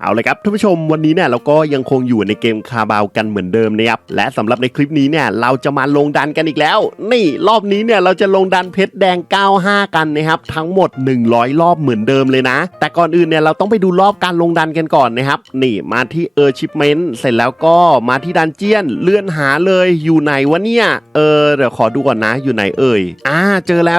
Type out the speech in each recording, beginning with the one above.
เอาเลยครับท่านผู้ชมวันนี้เนี่ยเราก็ยังคงอยู่ในเกมคาบาวกันเหมือนเดิมนะครับและสำหรับในคลิปนี้เนี่ยเราจะมาลงดันกันอีกแล้ว นี่รอบนี้เนี่ยเราจะลงดันเพชรแดง 95 กันนะครับทั้งหมด 100 รอบเหมือนเดิมเลยนะ แต่ก่อนอื่นเนี่ยเราต้องไปดูรอบการลงดันกันก่อนนะครับนี่มาที่เออร์ชิปเมนต์เสร็จแล้วก็มาที่ดันเจียนเลื่อนหาเลยอยู่ไหนวะเนี่ยเออเดี๋ยวขอดูก่อนนะอยู่ไหนเอ่ยอ่าเจอแล้ว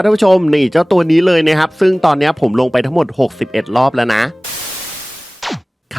ท่านผู้ชมนี่เจ้าตัวนี้เลยนะครับซึ่งตอนนี้ผมลงไปทั้งหมด 61 รอบแล้วนะ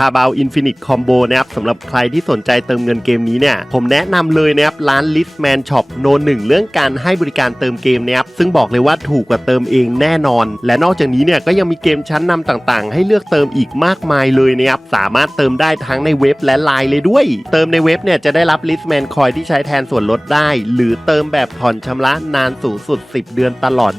คาบาวอินฟินิตคอมโบนะครับสำหรับใครที่สนใจเติมเงินเกมนี้เนี่ย ผมแนะนำเลยนะครับ ร้าน Listman Shop โนหนึ่งเรื่องการให้บริการเติมเกมนะครับ ซึ่งบอกเลยว่าถูกกว่าเติมเองแน่นอน และนอกจากนี้เนี่ยก็ยังมีเกมชั้นนำต่างๆ ให้เลือกเติมอีกมากมายเลยนะครับ สามารถเติมได้ทั้งในเว็บและไลน์เลยด้วย เติมในเว็บเนี่ยจะได้รับ Listman Coin ที่ใช้แทนส่วนลดได้ หรือเติมแบบผ่อนชำระนานสูงสุด 10 เดือนตลอด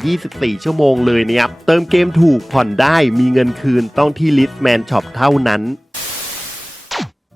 24 ชั่วโมงเลยนะครับเติมเกมถูกผ่อนได้มีเงินคืนต้องที่ Listman Shop เท่านั้น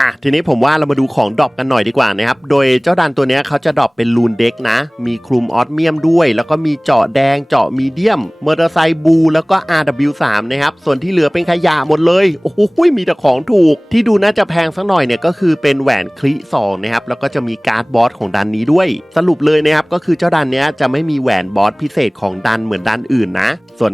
อะทีนี้ผมว่าเรามาดูของดรอปกันหน่อยดีกว่านะครับ โดยเจ้าดันตัวนี้เขาจะดรอปเป็นลูนเด็กนะ มีคลุมออสเมียมด้วย แล้วก็มีเจาะแดงเจาะมีเดียมมอเตอร์ไซค์บู แล้วก็ RW3 นะครับ ส่วนที่เหลือเป็นขยะหมดเลย โอ้โหมีแต่ของถูก ที่ดูน่าจะแพงสักหน่อยเนี่ยก็คือเป็นแหวนคลิสองนะครับ แล้วก็จะมีการ์ดบอสของดันนี้ด้วย สรุปเลยนะครับก็คือเจ้าดันเนี้ยจะไม่มีแหวนบอสพิเศษของดันเหมือนดันอื่นนะ ส่วน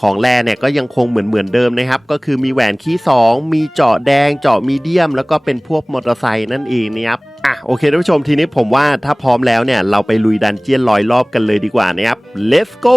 ของแร่เนี่ยก็ยังคงเหมือนเหมือนเดิมนะครับก็คือมีแหวนคีสองมีเจาะแดงเจาะมีเดียม แล้วก็เป็นพวกมอเตอร์ไซค์นั่นเองนะครับอะโอเคท่านผู้ชมทีนี้ผมว่าถ้าพร้อมแล้วเนี่ยเราไปลุยดันเจียนลอยรอบกันเลยดีกว่านะครับ let's go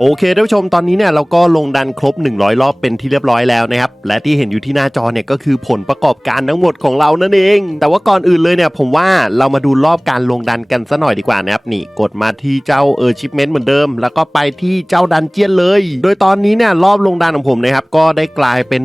โอเคท่านผู้ชมตอนนี้เนี่ยเราก็ลงดันครบ 100 รอบเป็นที่เรียบร้อยแล้วนะครับ และที่เห็นอยู่ที่หน้าจอเนี่ยก็คือผลประกอบการทั้งหมดของเรานั่นเอง แต่ว่าก่อนอื่นเลยเนี่ยผมว่าเรามาดูรอบการลงดันกันซะหน่อยดีกว่านะครับนี่กดมาที่เจ้าเออชิปเมนต์เหมือนเดิม แล้วก็ไปที่เจ้าดันเจียนเลย โดยตอนนี้เนี่ยรอบลงดันของผมนะครับก็ได้กลายเป็น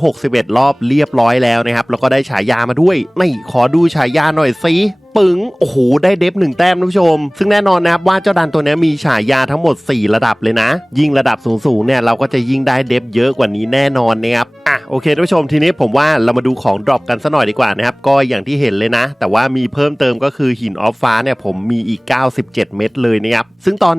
161 รอบเรียบร้อยแล้วนะครับแล้วก็ได้ฉายามาด้วยนี่ขอดูฉายาหน่อยสิปึ๋งโอ้โหได้เดฟหนึ่งแต้มท่านผู้ชม ซึ่งแน่นอนนะครับว่าเจ้าดันตัวนี้มีฉายาทั้งหมด 4 ระดับเลยนะ ยิ่งระดับสูงๆเนี่ยเราก็จะยิ่งได้เดฟเยอะกว่านี้แน่นอนนะครับ อะโอเคท่านผู้ชมทีนี้ผมว่าเรามาดูของดรอปกันสัหน่อยดีกว่านะครับ ก็อย่างที่เห็นเลยนะ แต่ว่ามีเพิ่มเติมก็คือหินออฟฟ้าเนี่ยผมมีอีก 97 เม็ดเลยนะครับ ซึ่งตอน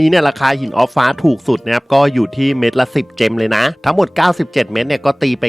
นี้เนี่ยราคาหินออฟฟ้าถูกสุดนะครับ ก็อยู่ที่เม็ดละ 10 เจมเลยนะ ทั้งหมด 97 เม็ดเนี่ยก็ตีไป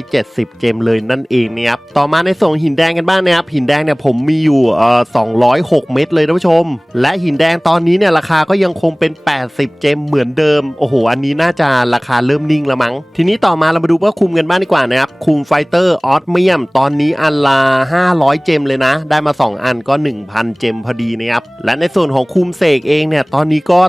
970 เจมเลยนั่นเองนะครับ ต่อมาในส่งหินแดงกันบ้างนะครับ หินแดงเนี่ยผมมีอยู่เอ่อ206 เม็ดเลยท่านผู้ชม และหินแดงตอนนี้เนี่ยราคาก็ยังคงเป็น 80 เจมเหมือนเดิม โอ้โห อันนี้น่าจะราคาเริ่มนิ่งแล้วมั้ง ทีนี้ต่อมาเรามาดูว่าคุมกันบ้างดีกว่านะครับคุมไฟเตอร์ออสเมียม ตอนนี้อันละ500 เจมเลยนะ ได้มา 2 อันก็ 1,000 เจมพอดีนะครับและในส่วนของคุมเสกเองเนี่ยตอนนี้ก็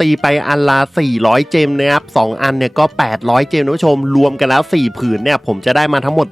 ตีไปอันละ400 เจมนะครับ2อันเนี่ยก็ 800 เจมท่านผู้ชมรวมกันแล้ว 4 ผืนเนี่ยผมจะได้มาทั้งหมด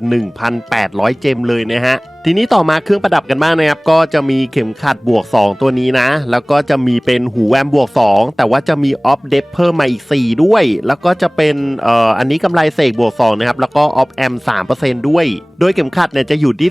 1,800 เจมเลยนะฮะ ทีนี้ต่อมาเครื่องประดับกันบ้างนะครับ ก็จะมีเข็มขัดบวก 2 ตัวนี้นะ แล้วก็จะมีเป็นหูแวมบวก 2 แต่ว่าจะมีออฟเดฟเพิ่มมาอีก 4 ด้วย แล้วก็จะเป็นเอ่ออันนี้กำไรเสกบวก 2 นะครับ แล้วก็ออฟแอม3%ด้วย โดยเข็มขัดเนี่ยจะอยู่ที่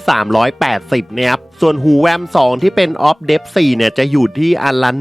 380นะครับส่วนหูแวม 2 ที่เป็นออฟเดฟ4เนี่ยจะอยู่ที่อันละ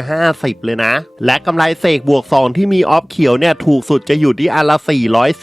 150 เลยนะ และกำไรเสกบวก 2 ที่มีออฟเขียวเนี่ยถูกสุดจะอยู่ที่อันละ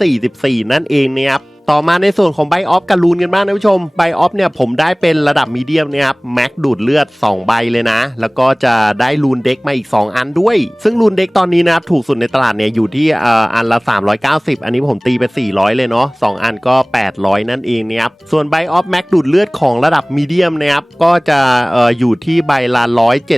444 นั่นเองนะครับ ต่อมาในส่วนของไบออฟกับลูนกันบ้างนะผู้ชมไบออฟเนี่ยผมได้เป็นระดับมีเดียมนะครับแม็กดูดเลือด 2 ใบเลยนะ แล้วก็จะได้ลูนเด็กมาอีก 2 อันด้วย ซึ่งลูนเด็กตอนนี้นะครับถูกสุดในตลาดเนี่ยอยู่ที่อ่ออันละ 390 อันนี้ผมตีไป 400 เลยเนาะ2อันก็ 800 นั่นเองนะครับส่วนไบออฟแม็กดูดเลือดของระดับมีเดียมนะครับก็จะเอ่ออยู่ที่ใบละ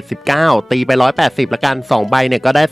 179 ตีไป 180ละกัน 2 ใบเนี่ยก็ได้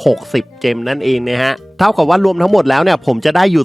360 เจมนั่นเองนะฮะ ท่ากับว่ารวมทั้งหมดแล้วเนี่ยผมจะได้อยู่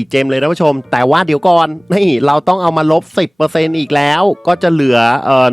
21,384 เจมเลยนะผู้ชม แต่ว่าเดี๋ยวก่อนนี่เราต้องเอามาลบ 10%อีกแล้ว ก็จะเหลือเอ่อ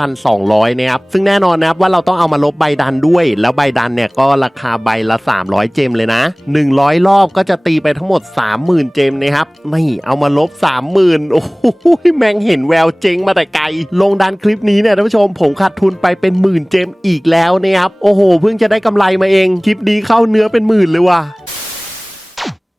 19,200นะครับซึ่งแน่นอนนะครับว่าเราต้องเอามาลบใบดันด้วย แล้วใบดันเนี่ยก็ราคาใบละ 300 เจมเลยนะ 100 รอบก็จะตีไปทั้งหมด 30,000 เจมนะครับนี่เอามาลบ 30,000 โอ้โหแมงเห็นแววเจ๊งมาแต่ไกล ลงดันคลิปนี้เนี่ยท่านผู้ชมผมขาดทุนไปเป็นหมื่นเจมอีกแล้วนะครับโอ้โหเพิ่งจะได้กำไรมาเองคลิปนี้เข้าเนื้อเป็นหมื่นเลยว่ะ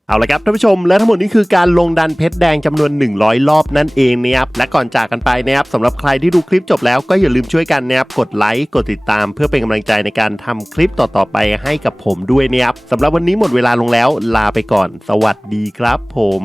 เอาละครับท่านผู้ชมและทั้งหมดนี้คือการลงดันเพชรแดงจำนวน 100 รอบนั่นเองนะครับและก่อนจากกันไปนะครับสำหรับใครที่ดูคลิปจบแล้วก็อย่าลืมช่วยกันนะครับกดไลค์กดติดตามเพื่อเป็นกำลังใจในการทำคลิปต่อๆไปให้กับผมด้วยนะครับสำหรับวันนี้หมดเวลาลงแล้วลาไปก่อน สวัสดีครับผม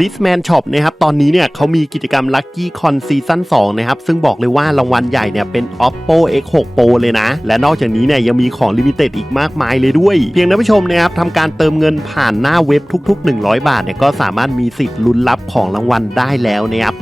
ลิสแมนช็อปนะครับตอนนี้เนี่ยเขามีกิจกรรม Lucky Con Season 2นะครับซึ่งบอกเลยว่ารางวัลใหญ่เนี่ยเป็น Oppo X6 Pro เลยนะ และนอกจากนี้เนี่ยยังมีของลิมิเต็ดอีกมากมายเลยด้วย เพียงท่านผู้ชมนะครับทำการเติมเงินผ่านหน้าเว็บทุก ๆ 100 บาทเนี่ยก็สามารถมีสิทธิ์ลุ้นรับของรางวัลได้แล้วนะครับ